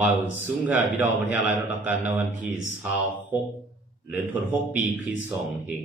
มาสูงค่ะพี่น้องประเทศอะไรรัฐการในวันที่สาวหกเหลือนทนหกปีคริสสองเฮง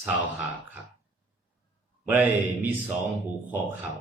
สาวหาค่ะเมื่อได้มีสองหูข้อเข่า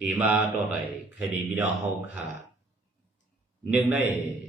ดีมาต่อไหนใครดีพี่น้องเฮาค่ะหนึ่งใน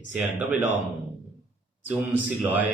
เสียงก็ไปลองจุ่มสิบร้อย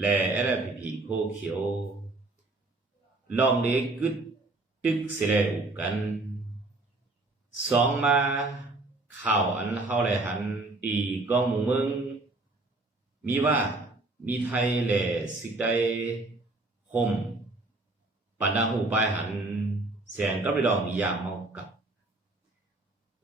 และแอร์พีพีโคเขียว ลองเด็กกึดตึกเสียแล้วกันสองมา ข่าวอันเฮาเลยหัน ปีกองหมู่มืองมีว่ามีไทยแหล่สิกได้ห่มปันดังหูปลายหันเสียงก็ไปลองอย่างเฮากับ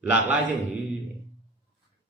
หลากหลายเช่นนี้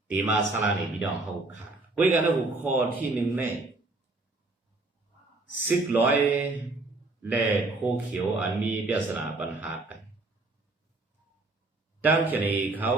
ตีมาสลาในพี่น้องเฮาค่ะคุยกันในหัวข้อที่หนึ่งแน่สิกร้อยแลโคเขียวอันมีเปศนาปัญหากันตั้งแค่นี้เขา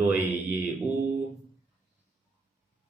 ลอยเยอู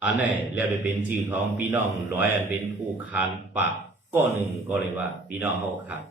อันนี้แล้วไปเป็นชื่อของพี่น้องร้อยอันเป็นผู้คานปากก็หนึ่งก็เลยว่า พี่น้องเขาขาด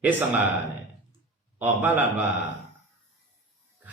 เฮสังลาเนี่ยออกมาลานว่า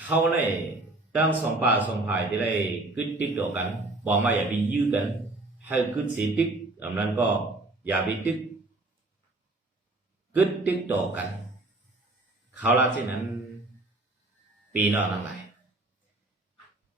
เขาเลยตั้งสองป่าสองภายที่ได้กึดติ๊กต่อกันบอกมาอย่าไปยื้อกันให้กึดสีติ๊กอันนั้นก็อย่าไปตึกกึดตึกต่อกัน เขาละเช่นนั้น ปีนอกนั่งไหล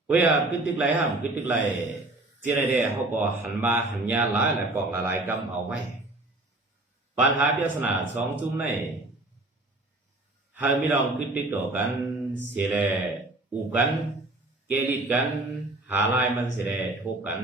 เวลากึดตึกไหลห้ามกึดตึกไหลเจรเดเขาก็หันมาหันยาหลายและปอกละลายกำเอาไว้ปัญหาเปียสนาสองจุ่มในหามีลองกึดตึกต่อกันเสียแลอูกัน เกลิดกัน หาลายมันเสียแลทกกัน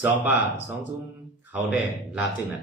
สองป้าสองจุ่มเขาได้ลาจึงนั้น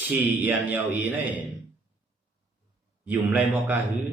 ที่ยันยาวอีเนี่ ยุ่มไรมอกาหือ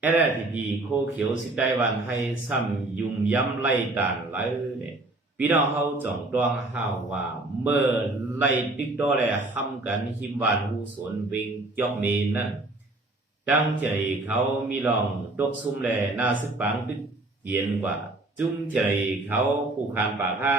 เอรพีพีโคเขียวสิได้วันให้ซ้ำยุ่มย้ำไล่ตานไหลเนี่ยพี่น้องเขาจ่องตวงห้าวว่าเมื่อไล่ติ๊กดอแลห้ำกันหิมวานหูสวนเวงจอกเมนนั่นดังใจเขามีลองตกซุ่มแลหน้าซึกปังตึกเย็นกว่า จุ้มใจเขาผู้คานป่าค่า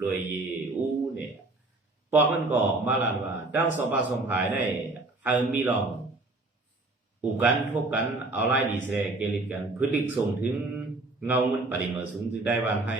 รวยเยอูเนี่ยปอกมันก็มาลานว่าดังสองปาสองภายได้หามีลอง อุกันทบกันเอาไล่ดีแสเกลิดกันพฤติส่งถึงเงามันปริมาสูงจึงได้วันให้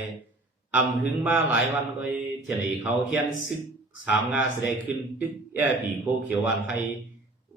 อำถึงมาหลายวันก็เฉลยเขาเขียนซึกสามงาแสดงขึ้นตึกแอ่ผีโคเขียววันให้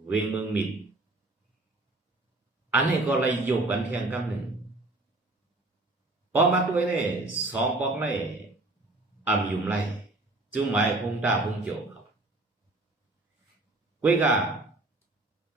เวงเมืองมิดอันนี้ก็เลยโยกกันเทียงกำหนึ่งปอมัดด้วยเนี่ยสองปอกในอ่ำยุ่มไรจุ่มไม้พงตาพงโจกครับกุ้ยก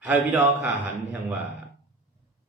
ให้พี่น้องค่ะหันยังว่า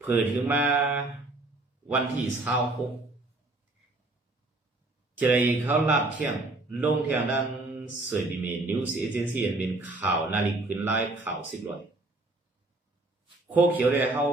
เผยถึงมาวันที่เช้าหกจะได้เขาลาดเที่ยง ลงเที่ยงดังสวยดีเมนนิวส์เอเจนซี่เป็นข่าวนาฬิกขึ้นไล่ข่าวสิบลอยโคเขียวได้เขา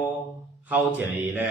เขาเจะได้แล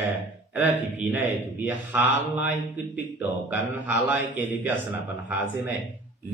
อะไรผีผีในถูกีฮาไล่กึดปิกดอกันฮาไล่เกลิปยาสนับปัญหาซึ่งใน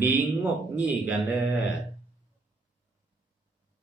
ลิงงบงี่กันเลย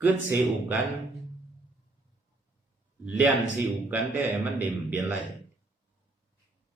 กึศเสีอุกัน เลียนสีอุกันได้มันเด่มเปลี่ยนไร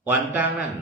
วันตั้งนั้น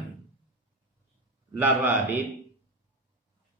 ลาว่าดิ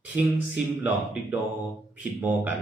ทิ้งซิมหลอกติดโดผิดโมกัน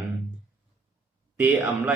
เตอำไร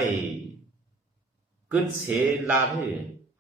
กึดเสลาเธอ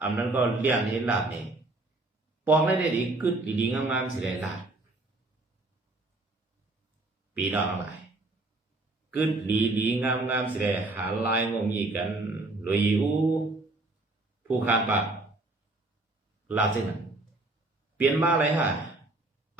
อำนั้นก็เลี้ยงให้ลาดนี่ปองได้ดีกึดดีๆงามๆสิได้ลาดปีนอกอะไรกึดดีๆงามๆสิได้หาลายงงยีกันลอยอู ผู้คานปะลาเส้นเปลี่ยนมาไรฮะ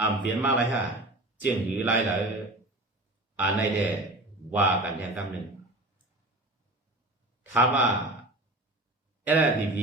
อ่ำเปลี่ยนมาไรฮะเจียงหือไรไรอ่านในเดว่ากันแทนคำหนึ่งถามว่า LPP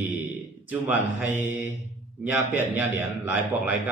จุมันให้ยาเป็ดยาเหรียญหลายปอกหลายก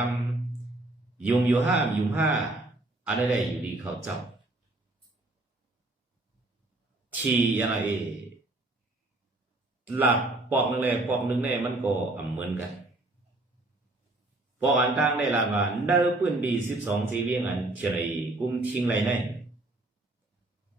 ำยุงอยู่ห้ามยุงห้าอันนี้ได้อยู่ดีเขาเจ้าทียังไงหลัก ปอกหนึ่งเลยปอกหนึ่งเนี่ยมันก็เหมือนกันปอกอันตั้งได้ละว่าเนื้อปืนดีสิบสองสีเวียงอันเฉลยกุ้มทิ้งไรเนี่ย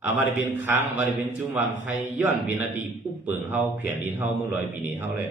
อามาได้เป็นค้างมาได้เป็นจุ่มวางให้ย้อนวินาทีผู้เปิงเฮาเพียนดินเฮาเมื่อร้อยปีนี้เฮาเลย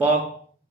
ปอก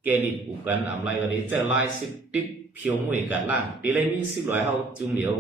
เกลิดอุกันอำไรก็ได้เจอลายสิบติ๊กเพียวมวยกันล่างตีเลยมีสิบร้อยเฮาจุ่มเหลียว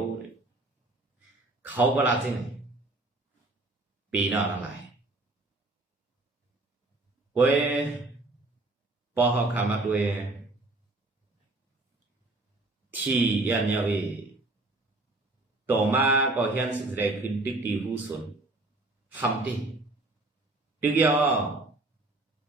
เขาก็ลาจริงปีน้าอะไร ป่วยปอเขาขามาด้วยที่ยันยาวเอต่อมาก็เห็นสิ่งใดขึ้นดึกดีหูสนทำดิดึกยอ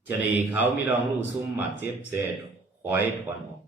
จะได้เขามีรองลูกซุ่มมัดเจ็บเสร็จหอยถอนออก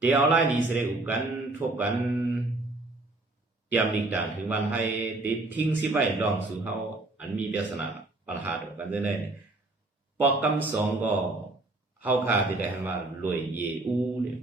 เดี๋ยวไล่ดีเสดอุกันทบกันเตรียมดิกด่างถึงวันให้ติดทิ้งสิไว้ดองสู่เขาอันมีเปียสนา ปัญหาตรงกันได้เลยปอกกำสองก็เฮาคาที่ได้หันมารวยเยอูเนี่ย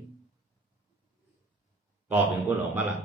ก็เป็นคนออกมาละ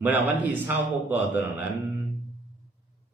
เมื่อวันที่เศร้าหกก็ตอนนั้น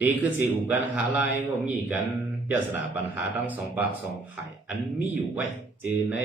ดีคือสิอุกันหาลายก็มีกันเปียสนาปัญหาทั้งสองปากสองไผ่อันมีอยู่ไว้เจอใน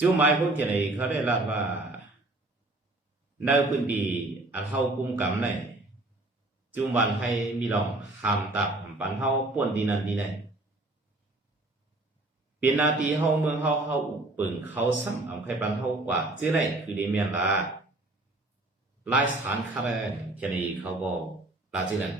จุหมายพวกเจริญเขาได้รับว่าในพื้นที่อันเฮากุมกำใน จุมวันให้มีลองหามตับปันเฮาป่วนดีนั่นดีนั่นเป็นนาทีเฮาเมืองเฮาเฮาอุปึงเขาซ้ำเอาให้ปันเฮากว่าชื่อไหนคือเดเมียนลาหลายสถานครับเจริญเขาบอกลาชื่อนั้น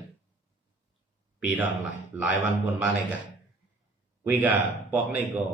ปีละหลายหลายวันวนมาเลยกะวิกาปอกในก็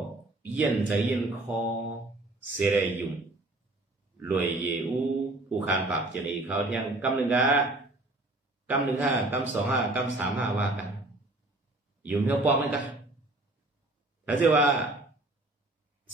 เย็นใจเย็นคอเสียได้ยุ่งรวยเยอูผู้คานปากเจนีเขาเที่ยงกำหนึ่งกะ กำหนึ่งห้ากำสองห้ากำสามห้าว่ากันอยู่เพียงปองเลยกะถ้าเชื่อว่า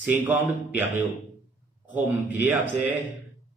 สิ่งกองนึกเปียกอยู่คมผีเรียบเส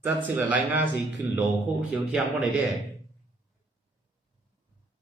จัดสิ่งหลายง่าสิขึ้นโลคู่เขียวเที่ยงวันไหนเด้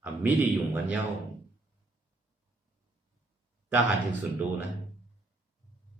อะมีดีอยู่กันเย้าทหารถึงสุดดูนะ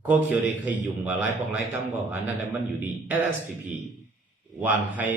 โคเขียวได้เคยยุ่งว่าหลายปอกหลายกำก็อันนั้นมันอยู่ดี LSPP วันให้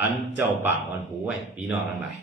อันเจ้าปากอันหูไว้พี่น้องทั้งหลาย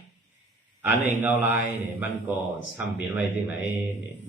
อันเองเงาลายเนี่ยมันก็ซ้ำเปลี่ยนไว้ที่ไหน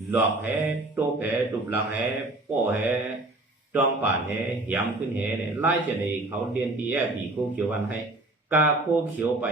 หลอกแฮโตแฮตุบหลังแฮโป้แฮจองป่านแฮยำขึ้นแฮเนี่ยไล่จะในเขาเรียนดีแอบีโคเขียววันให้กาโคเขียวไป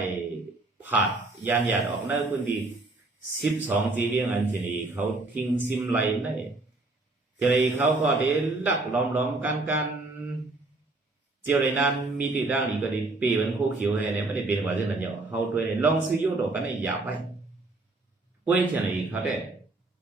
ผัดยานหยาดออกหน้าพื้นดีสิบสองจีเวียงอันเจนีเขาทิ้งซิมไลในจะได้เขาก็ได้ลักล้อมล้อมกันกัน เจียวในนั้นมีติดร่างนี้ก็ได้ปีมันคู่เขียวให้เนี่ยไม่ได้เป็นกว่าเรื่องนั้นเดียวเขาด้วยเนี่ยลองซื้อโยดอกกันในหยาบไปป่วยเฉยเขาได้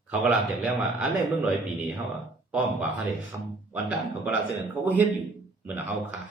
เขาก็รับจากเรื่องว่าอันนี้เมื่อหน่อยปีนี้เขาป้อมกว่าเขาได้ทำวันดันเขาก็รับเสนอเขาก็เฮ็ดอยู่เหมือนเขาขา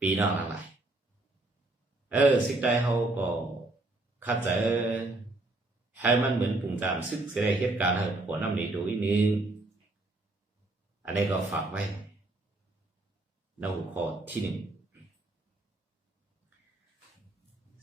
ปีนอกอะไรเออสิ่งใดเขาก็คัดใจให้มันเหมือนปุ่งจามซึกเสียเหตุการณ์ให้ผลน้ำนี้ดูอีกนึงอันนี้ก็ฝากไว้ ในหัวข้อที่หนึ่ง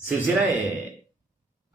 สืบสียได้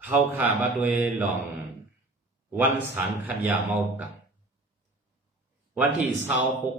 เฮาขามาโดยหลองวันสารขัดยาเมากับ วันที่เศร้าหก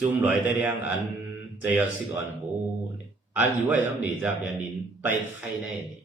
จุ่มลอยได้เรียงอันเจียสิกอ่อนโหอันอยู่ไว้ต้องหนีจากแผ่นดินไต้ไทยได้เนี่ย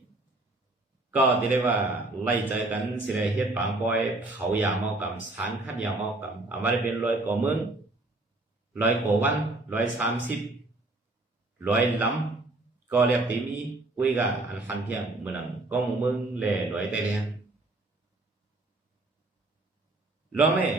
ก็ที่ได้ว่าไล่ใจกันสิได้เฮ็ดปางปอยเผายาเมากำสารคัดยาเมากำเอามาได้เป็นรอยกว่ามื้อ ร้อยกว่าวันร้อยสามสิบร้อยล้ำก็เรียกตีมีคุยกันอันฟันเทียงเมือนั้นก็มึงแหล่ร้อยแต่เนี่ยลองแม่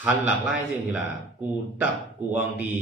หันหลักไล่จริงทีละกูตับกูวังดี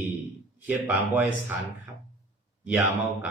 เฮ็ดปางปอยสารครับ อย่าเมาก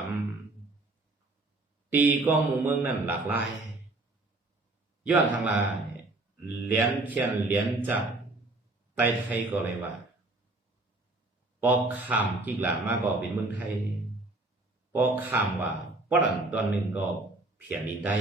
ำตีก้องมูเมืองนั่นหลากหลายย้อนทางลายเหรียญเขียนเหรียญจากไตไทยก็เลยว่า ปอกคำกิกหลานมากก็เป็นเมืองไทยปอกคำว่าปรันตอนหนึ่งก็เพียนินได้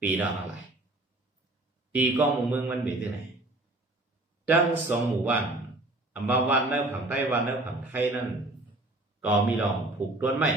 ปีละอะไรตีกองหมู่เมืองมันเป็นที่ไหนดังสองหมู่วันอัมบาวันแล้วผังไต้วันแล้วผังไทยนั่น ก็มีลองผูกต้นไม้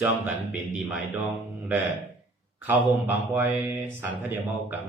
จอมกันเป็นดีหมายดองและเข้าโฮมบางปอยสันคดีเมากัน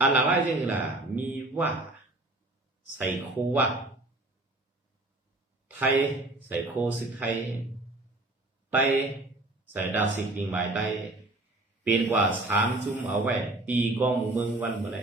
อันหลังไอ้จึงล่ะมีว่า ใส่โคว่าไทยใส่โคสิไทยไต้ใส่ดาสิกดีหมายไต้เป็นกว่าสามจุ่มเอาไว้ตีกองเมืองวันเมื่อไร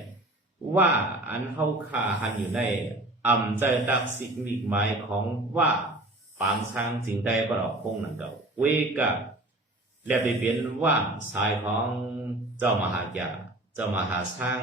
ว่าอันเข้าขาหันอยู่ในอ่ำใจดักสิกมีหมายของว่าปางช้างสิ่งใดก็ดอกคงนั่นเก่าเวกับและไปเปลี่ยนว่าสายของเจ้ามหายาเจ้ามหาช้าง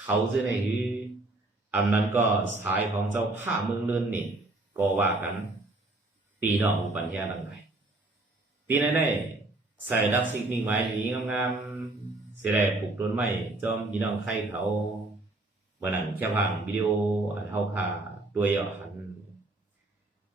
เขาจะในคือ อันนั้นก็สายของเจ้าผ้าเมืองเลื่อนนี่ก็ว่ากันปีนอกอุปัญญาดังไงปีนั้นได้ใส่ดักซิกนิ่งไม้หลีงามๆเสียแดปลูกต้นไม้จอมพี่น้องไทยเขาวันนั้นแค่พังวิดีโออันเท่าค่าตัวย่อหัน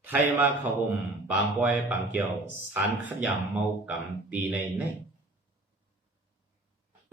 ไทยมาเขาห่มปางป้อยปางเกี่ยว สารขยำเมากำปีในใน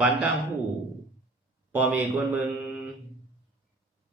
วันดังหูปอมีคนมึง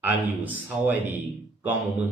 อันอยู่เศร้าไว้ดีกองมึง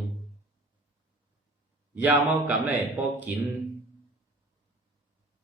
ยาเมากำได้ปอกิน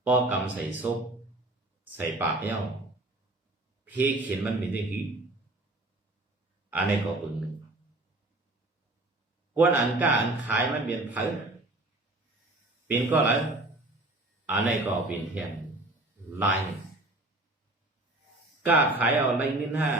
ปอกำใส่ซุปใส่ปากเย้าเพเขียนมันเป็นอย่างนี้อันนี้ก็ปึงหนึ่งกวนอันก้าอันขายมันเปลี่ยนเผอเปลี่ยนก็แล้วอันไหนก็เปลี่ยนเทียนลายกล้าขายเอาไรเงินห้า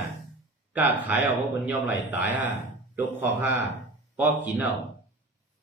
กล้าขายเอาว่าะมันยอมไหลตายห้าดกคอห้าป้อกินเอา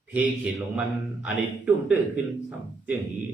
เพเขียนลงมันอันนี้ตุ้มตื้อขึ้นซ้ำเจียงนี้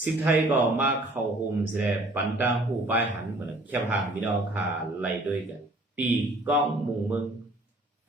สิไทยก็มาเข้าโฮมแสดงปันตางผู้ป้ายหันเหมือนแค่ห่างมีดาวคาไล่ด้วยกัน ตีกล้องมุงมึง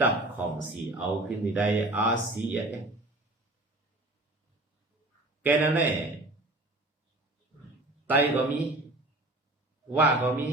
ตับของสีเอาขึ้นไปได้อาสีอะเนี่ยแกนั่นแหละไตก็มี ว่าก็มี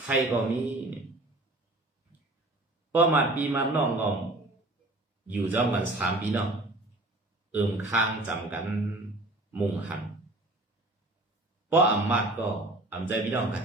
ไทยก็มีเนี่ยพอมาปีมาน้องก็อยู่จำกันสามปีเนาะเอิมข้างจำกันมุงหันเพราะอำมาตย์ก็อำใจพี่น้องกัน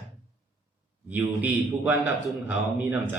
อยู่ดีผู้กวนรับจุงเขามีน้ำใจ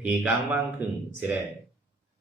ผีกลางว่างถึงเสียได้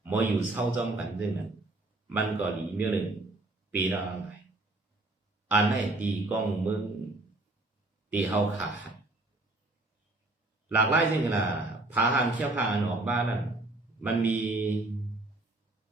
มออยู่เศร้าจอมกันด้วยนั้นมันก็ดีเมื่อหนึ่งปีละอะไรอันไหนตีกล้องมึงตีเฮาขาด หลากหลายจริงนะพาหานเที่ยวพาหันออกบ้านนั่นมันมี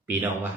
ปีนองว่า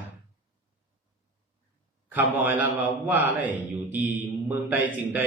คำบอกไอ้ลันว่าว่าได้อยู่ดีเมืองใดจริงใด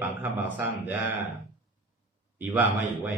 บางคำบางสร้างจ้าปีว่ามาอยู่ไว้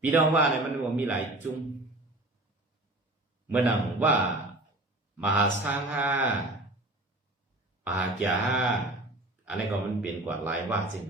พี่น้องว่าเนี่ยมันมีหลายจุ้งเมื่อนังว่ามหาสร้างห้ามหาเกียห้าอันนี้ก็มันเปลี่ยนกว่าหลายว่าจริง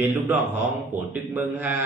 เป็นลูกน้องของโปรดตึกเมืองห้า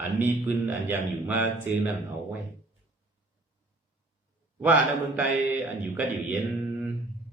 อันมีปืนอันยามอยู่มาซื้อนั่นเอาไว้ ว่าในเมืองไทยอันอยู่ก็อยู่เย็น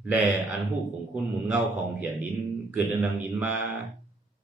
แลอันผู้ของคุณหมุนเงาของเพียนดิน เกิดดังยินมา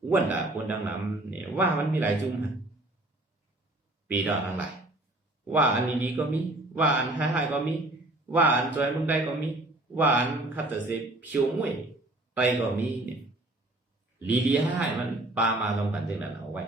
อ้วนด่าคนดังน้ำเนี่ยว่ามันมีหลายจุ่มปีดอทั้งหลายว่าอันนี้ดีก็มี ว่าอันห้ให้ก็มี ว่าอันจอยมึงได้ก็มี ว่าอันคัตเตอร์เซพียวมวยไตก็มีเนี่ย ลีลีให้มันปามาตรงกันจึงนั้นเอาไว้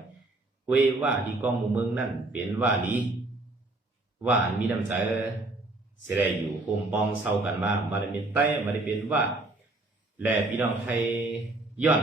เว้ว่าดีกองหมู่เมืองนั่นเปลี่ยนว่าลีว่ามีน้ำใจเสียได้อยู่โฮมปองเศร้ากันมามาได้เป็นไต้มาได้เป็นว่า แลพี่น้องไทยย้อน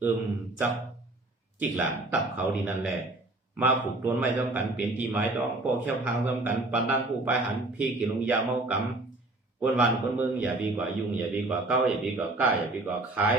เอิมจับจิกหลานตับเขาดีนั่นแหละมาปลูกต้นไม้จำกันเป็นที่ไม้ดองปอเขี้ยวพางจำกันปันดังผู้ไปหันพี่กิลงยาเมากำกวนวันกวนเมืองอย่าดีกว่ายุงอย่าดีกว่าเก้าอย่าดีกว่าก้าอย่าดีกว่าขาย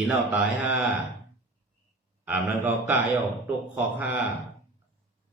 กินเอาตายห้าอามนั้นก็ก้าเอาตกคอห้า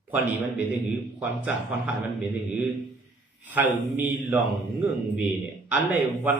พอดีมันเป็นอย่างนี้ควันจ่าควันหายมันเป็นอย่างนี้ห้มีหลองเงื่องวีเนี่ยอันในวัน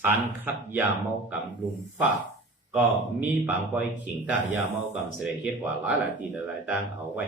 สารคัดยาเมากำลุมฟ้าก็มีปางปอยขิงตายาเมากำเสด็จเคียดกว่าหลายหลายทีหลายต่างเอาไว้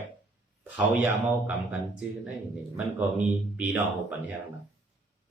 เผายาเมากำกันจื้อได้นี่มันก็มีปีดอกหกปัญญานะ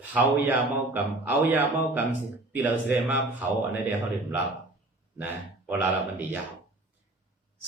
เผายาเมากำเอายาเมากำที่เราเสด็จมาเผาอันนี้เดียวเขาเรียกเรา นะเวลาเรามันดียาว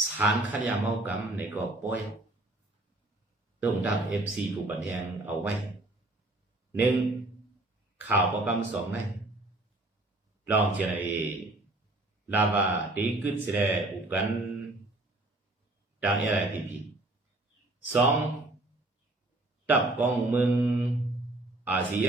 สารคัดยาเมากำในก็ป่วยต้องดังเอฟซีผู้บันแทงเอาไว้หนึ่งข่าวประกำสองในลองเชียร์ไอ้ลาวาดีกึดเสดอุกันดังอะไรทีพีสองตับกองเมืองอาเซีย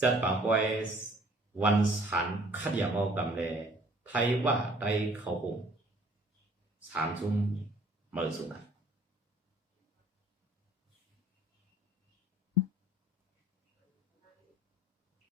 จัดปังปอยวันสันขัดยามเอากำแล ไทยว่าไตเขาผมสามชุ่มมือสุงกัน